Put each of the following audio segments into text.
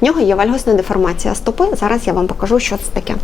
В нього є вальгосна деформація стопи. Зараз я вам покажу, що це таке.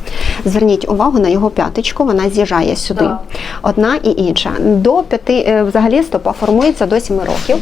Зверніть увагу на його п'яточку, вона з'їжджає сюди. Да. Одна і інша. До п'яти е, взагалі стопа формується до 7 років.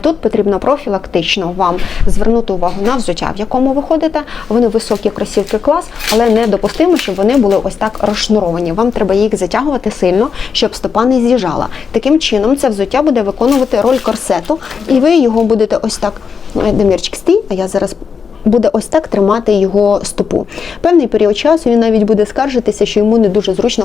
Тут потрібно профілактично вам звернути увагу на взуття, в якому ви ходите. Вони високі кросівки клас, але недопустимо, щоб вони були ось так розшнуровані. Вам треба їх затягувати сильно, щоб стопа не з'їжджала. Таким чином, це взуття буде виконувати роль корсету, і ви його будете ось так. Ну, Демірчик, стій, а я зараз буде ось так тримати його стопу. Певний період часу він навіть буде скаржитися, що йому не дуже зручно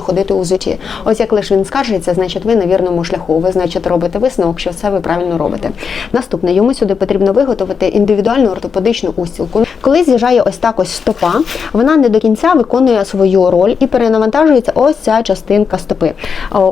ходити у взуті. Ось як лише він скаржиться, значить ви на вірному шляху. Ви, значить, робите висновок, що все ви правильно робите. Наступне, йому сюди потрібно виготовити індивідуальну ортопедичну устілку. Коли з'їжджає ось так ось стопа, вона не до кінця виконує свою роль і перенавантажується ось ця частинка стопи.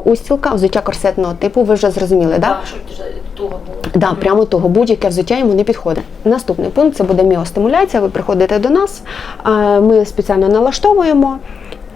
Устілка, взуття корсетного типу, ви вже зрозуміли, так? Дуже туго було. Да, прямо того будь-яке взуття йому не підходить. Наступний пункт це буде міостимуляція. Ви приходите до нас, ми спеціально налаштовуємо.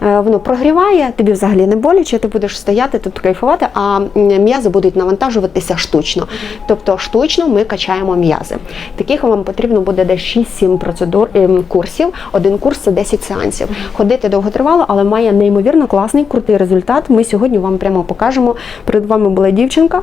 е, Воно прогріває, тобі взагалі не боляче, ти будеш стояти тут кайфувати, а м'язи будуть навантажуватися штучно. Тобто штучно ми качаємо м'язи. Таких вам потрібно буде десь 6-7 процедур ем, курсів. Один курс це 10 сеансів. Ходити довготривало, але має неймовірно класний крутий результат. Ми сьогодні вам прямо покажемо. Перед вами була дівчинка.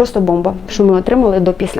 Просто бомба, що ми отримали до після.